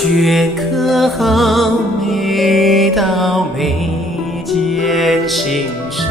镌刻好每道眉间心上，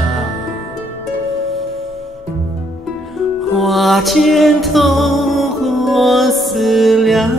花间透过思量，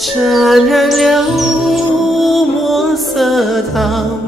沾染了墨色淌，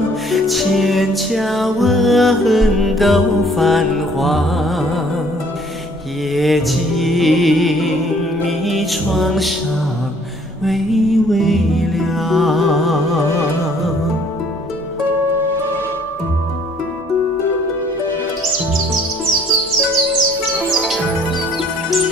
千家文都泛黄，夜静。谧窗上微微亮，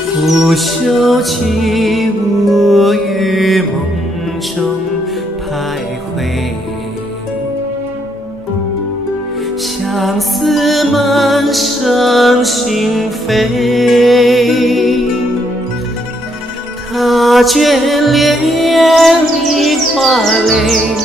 拂袖起舞于梦中徘徊，相思声心扉。他眷恋梨花泪，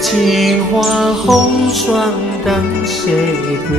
金花红妆等谁归？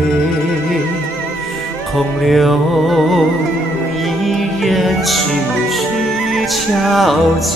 空留一人徐徐憔悴。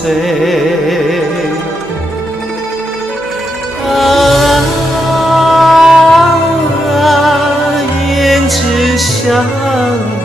脂香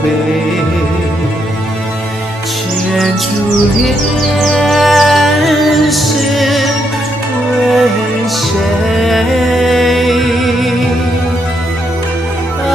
味。愿珠帘是为谁？啊，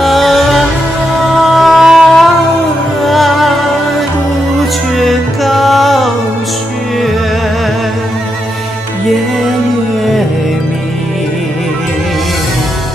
杜鹃高悬，夜月明，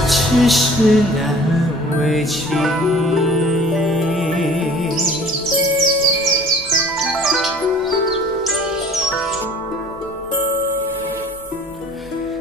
只是难为情。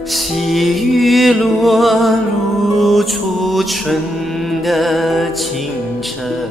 细雨落入初春的清晨，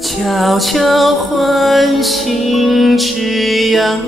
悄悄唤醒枝桠，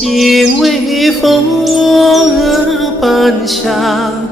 因微风耳半响，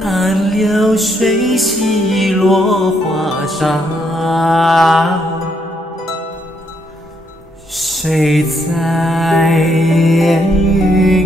看流水洗落花上。谁在烟雨